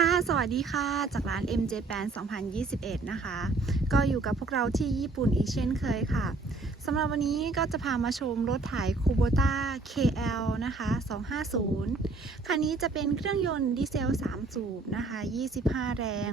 ค่ะ สวัสดีค่ะ จากร้าน MJ Pan 2021 นะคะ ก็อยู่กับพวกเราที่ญี่ปุ่นอีกเช่นเคยค่ะ สำหรับวันนี้ก็จะพามาชมรถไถคูโบต้า KL นะคะ 250 คันนี้จะเป็นเครื่องยนต์ดีเซล 3 สูบนะคะ 25 แรง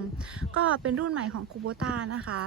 ก็เป็นรุ่นใหม่ของคูโบต้านะคะ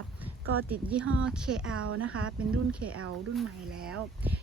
ก็ติดยี่ห้อ KL นะคะ เป็นรุ่น KL รุ่นใหม่แล้ว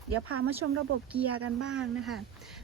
เดี๋ยวพามาชมระบบเกียร์กันบ้างนะคะ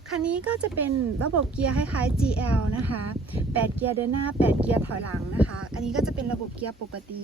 คันนี้ก็จะเป็นระบบเกียร์คล้ายๆ GL นะคะ 8 เกียร์เดินหน้า 8 เกียร์ถอยหลังนะคะ อันนี้ก็จะเป็นระบบเกียร์ปกติ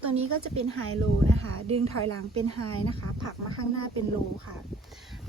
ตัวนี้ก็จะเป็นไฮโลนะคะ ดึงถอยหลังเป็นไฮนะคะ ผลักมาข้างหน้าเป็นโลค่ะ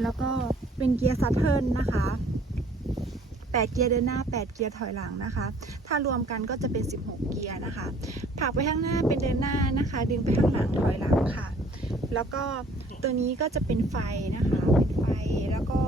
แล้วก็เป็นเกียร์ซัตเทิลนะคะ 8 เกียร์เดินหน้า 8 เกียร์ถอยหลังนะคะ ถ้ารวมกันก็จะเป็น 16 เกียร์นะคะผักไปข้างหน้าเป็นเดินหน้านะคะ ดึงไปข้างหลังถอยหลังค่ะ แล้วก็ตัวนี้ก็จะเป็นไฟนะคะเป็นไฟแล้วก็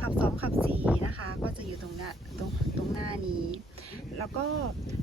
ขับสองขับสี่นะคะ ก็จะอยู่ตรงหน้ตรงตรงหน้านี้ แล้วก็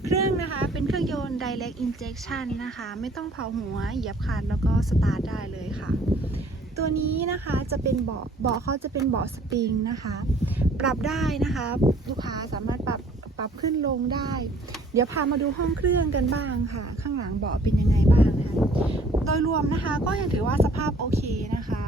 เครื่องนะคะเป็นเครื่องยนต์ direct injection นะคะ ไม่ต้องเผาหัวเหยียบคันแล้วก็สตาร์ทได้เลยค่ะ ตัวนี้นะคะจะเป็นเบาะเบาะเขาจะเป็นเบาะสปริงนะคะ ปรับได้นะคะ ลูกค้าสามารถปรับปรับขึ้นลงได้ เดี๋ยวพามาดูห้องเครื่องกันบ้างค่ะ ข้างหลังเบาะเป็นยังไงบ้างนะคะโดยรวมนะคะก็ยังถือว่าสภาพโอเคนะคะ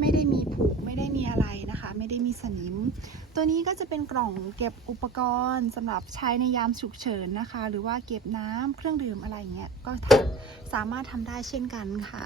ไม่ได้มีผุไม่ได้มีอะไรนะคะ ไม่ได้มีสนิม ตัวนี้ก็จะเป็นกล่องเก็บอุปกรณ์สำหรับใช้ในยามฉุกเฉินนะคะ หรือว่าเก็บน้ำเครื่องดื่มอะไรเงี้ยก็สามารถทำได้เช่นกันค่ะ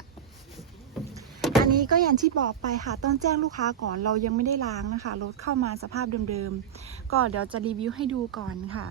นนี้ก็อย่างที่บอกไปค่ะต้องแจ้งลูกค้าก่อนเรายังไม่ได้ล้างนะคะรถเข้ามาสภาพเดิมๆ ก็เดี๋ยวจะรีวิวให้ดูก่อนค่ะ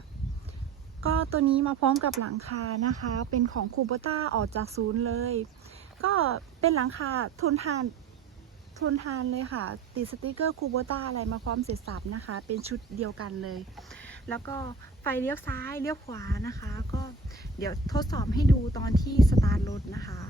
ก็ตัวนี้มาพร้อมกับหลังคานะคะ เป็นของคูโบต้าออกจากศูนย์เลย ก็เป็นหลังคาทนทานทนทานเลยค่ะ ติดสติกเกอร์คูโบต้าอะไรมาพร้อมเสร็จสับนะคะ เป็นชุดเดียวกันเลย แล้วก็ไฟเลี้ยวซ้ายเลี้ยวขวานะคะ ก็เดี๋ยวทดสอบให้ดูตอนที่สตาร์ทรถนะคะ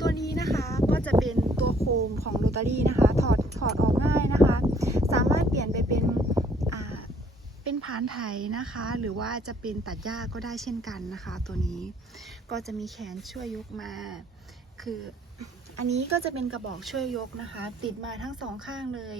ตัวนี้นะคะก็จะเป็นตัวโคมของโรตารี่นะคะ ถอดถอดออกง่ายนะคะ สามารถเปลี่ยนไปเป็นเป็นผานไถนะคะ หรือว่าจะเป็นตัดหญ้าก็ได้เช่นกันนะคะ ตัวนี้ก็จะมีแขนช่วยยกมา คืออันนี้ก็จะเป็นกระบอกช่วยยกนะคะ ติดมาทั้งสองข้างเลย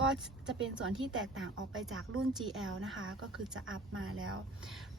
ก็จะเป็นส่วนที่แตกต่างออกไปจากรุ่น GL นะคะ ก็คือจะอัพมาแล้ว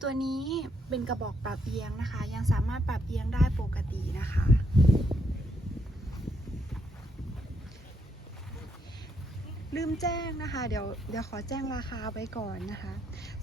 ตัวนี้เป็นกระบอกปรับเอียงนะคะ ยังสามารถปรับเอียงได้ปกตินะคะ ลืมแจ้งนะคะ เดี๋ยวเดี๋ยวขอแจ้งราคาไว้ก่อนนะคะ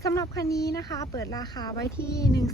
สำหรับคันนี้นะคะเปิดราคาไว้ที่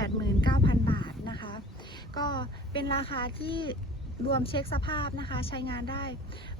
189,000 บาทนะคะ ก็เป็นราคาที่ รวมเช็คสภาพนะคะใช้งานได้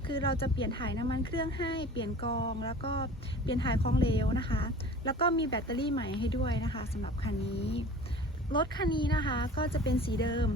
คือเราจะเปลี่ยนถ่ายน้ำมันเครื่องให้เปลี่ยนกองแล้วก็เปลี่ยนถ่ายของเหลวนะคะ แล้วก็มีแบตเตอรี่ใหม่ให้ด้วยนะคะสำหรับคันนี้รถคันนี้นะคะก็จะเป็นสีเดิม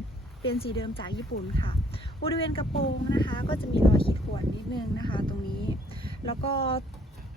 เป็นสีเดิมจากญี่ปุ่นค่ะบริเวณกระโปรงนะคะ ก็จะมีรอยขีดข่วนนิดนึงนะคะ ตรงนี้ แล้วก็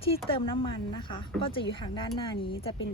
ที่เติมน้ำมันนะคะ ก็จะอยู่ทางด้านหน้านี้จะเป็น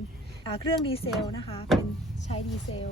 เครื่องดีเซลนะคะ เป็นใช้ดีเซล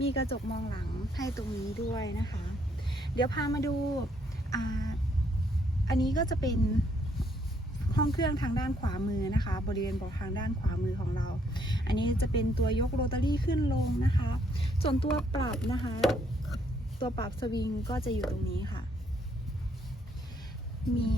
มีกระจกมองหลังให้ตรงนี้ด้วยนะคะ เดี๋ยวพามาดูอ่าอันนี้ก็จะเป็นห้องเครื่องทางด้านขวามือนะคะ บริเวณเบาะทางด้านขวามือของเรา อันนี้จะเป็นตัวยกโรตารี่ขึ้นลงนะคะ ส่วนตัวปรับนะคะ ตัวปรับสวิงก็จะอยู่ตรงนี้ค่ะ มี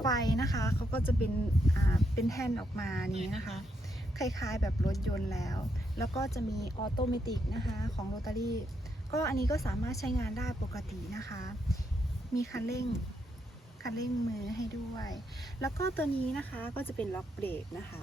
ไฟนะคะเขาก็จะเป็นอ่าเป็นแท่นออกมานี้นะคะ คล้ายๆแบบรถยนต์แล้ว แล้วก็จะมีออโตเมติกนะคะของโรตารี่ ก็อันนี้ก็สามารถใช้งานได้ปกตินะคะ มีคันเร่งคันเร่งมือให้ด้วย แล้วก็ตัวนี้นะคะก็จะเป็นล็อกเบรกนะคะ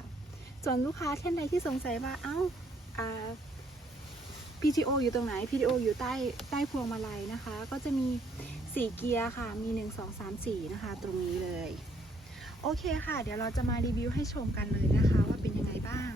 ส่วนลูกค้าท่านใดที่สงสัยว่าเอ้าอ่า PTO อยู่ตรงไหน PTO อยู่ใต้ใต้พวงมาลัยนะคะ ก็จะมี 4 เกียร์ค่ะ มี 1 2 3 4 นะคะ ตรงนี้เลย โอเคค่ะ เดี๋ยวเราจะมารีวิวให้ชมกันเลยนะคะ ว่าเป็นยังไงบ้าง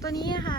ตัวนี้นะคะ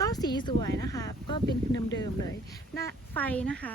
ก็สีสวยนะคะ ก็เป็นเดิมๆเลยหน้าไฟนะคะ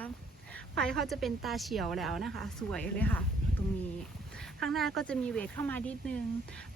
ไฟเขาจะเป็นตาเฉียวแล้วนะคะ สวยเลยค่ะ ตรงนี้ ข้างหน้าก็จะมีเวทเข้ามานิดนึง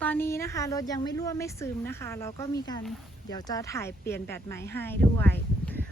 ตอนนี้นะคะรถยังไม่รั่วไม่ซึมนะคะเราก็มีการเดี๋ยวจะถ่ายเปลี่ยนแบตใหม่ให้ด้วย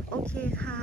โอเคค่ะ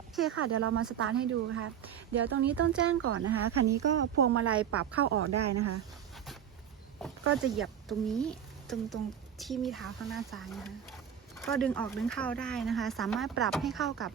โอเคค่ะเดี๋ยวเรามาสตาร์ทให้ดูค่ะเดี๋ยวตรงนี้ต้องแจ้งก่อนนะคะคันนี้ก็พวงมาลัยปรับเข้าออกได้นะคะ ก็จะเหยียบตรงนี้ตรงตรงที่มีเท้าข้างหน้าซ้ายนะคะ ก็ดึงออกดึงเข้าได้นะคะ สามารถปรับให้เข้ากับ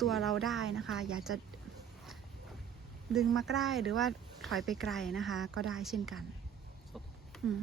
ตัวเราได้นะคะ อยากจะดึงมาใกล้หรือว่าถอยไปไกลนะคะ ก็ได้เช่นกันอืม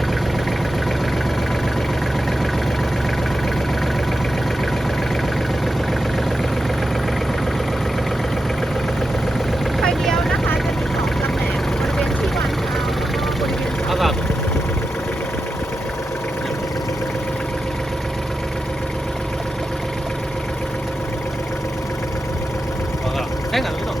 เอ๊ะแต่ไม่ต้อง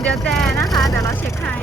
เดี๋ยวแจนะคะ เดี๋ยวเราเช็คให้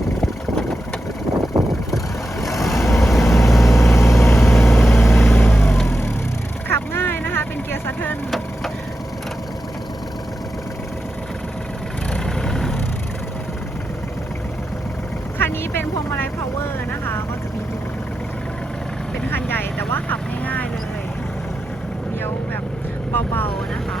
เบาๆนะคะ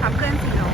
ขับเคลื่อนสี่ล้อ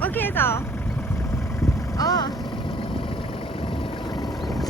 โอเคจ้ะอ๋อ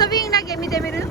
Yoksa Wing'de gemi demirim.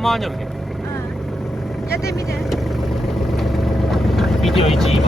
Aman yok. Ya demire. Video 1 iyi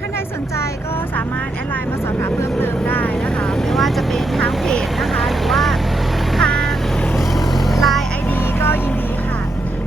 ท่านใดสนใจก็สามารถแอดไลน์มาสอบถามเพิ่มเติมได้นะคะ ไม่ว่าจะเป็นทางเพจนะคะ หรือว่าทางไลน์ ID ก็ยินดีค่ะ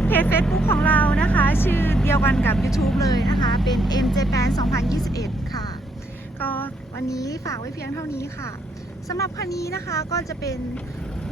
เพจ Facebook ของเรานะคะ ชื่อเดียวกันกับ YouTube เลยนะคะ เป็น MJ p a n 2021 ค่ะ ก็วันนี้ฝากไว้เพียงเท่านี้ค่ะสำหรับคันนี้นะคะก็จะเป็น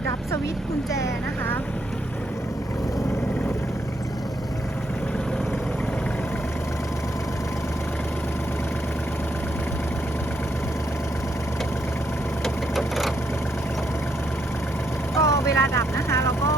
รับสวิตช์กุญแจนะคะ ก็เวลาดับนะคะ เราก็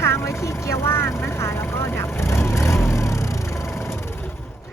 ค้างไว้ที่เกียร์ว่างนะคะ แล้วก็ดับค่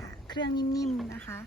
ะเครื่องนิ่มๆนะคะ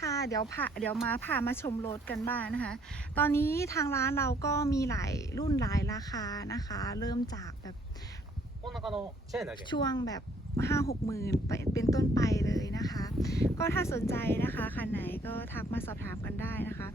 ค่ะ เดี๋ยวพาเดี๋ยวมาพามาชมรถกันบ้างนะคะ ตอนนี้ทางร้านเราก็มีหลายรุ่นหลายราคานะคะ เริ่มจากแบบช่วงแบบห้าหกหมื่นเป็นต้นไปเลยนะคะ ก็ถ้าสนใจนะคะคันไหนก็ทักมาสอบถามกันได้นะคะ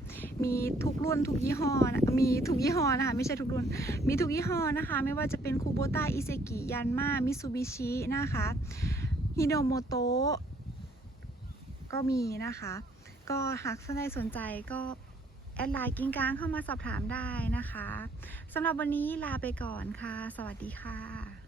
มีทุกรุ่นทุกยี่ห้อมีทุกยี่ห้อนะคะไม่ใช่ทุกรุ่น มีทุกยี่ห้อนะคะ ไม่ว่าจะเป็นคูโบต้าอิเซกิยันมามิซูบิชินะคะฮิโนโมโตะก็มีนะคะ ก็หากท่านใดสนใจก็แอดไลน์กิ้งก้างเข้ามาสอบถามได้นะคะสำหรับวันนี้ลาไปก่อนค่ะ สวัสดีค่ะ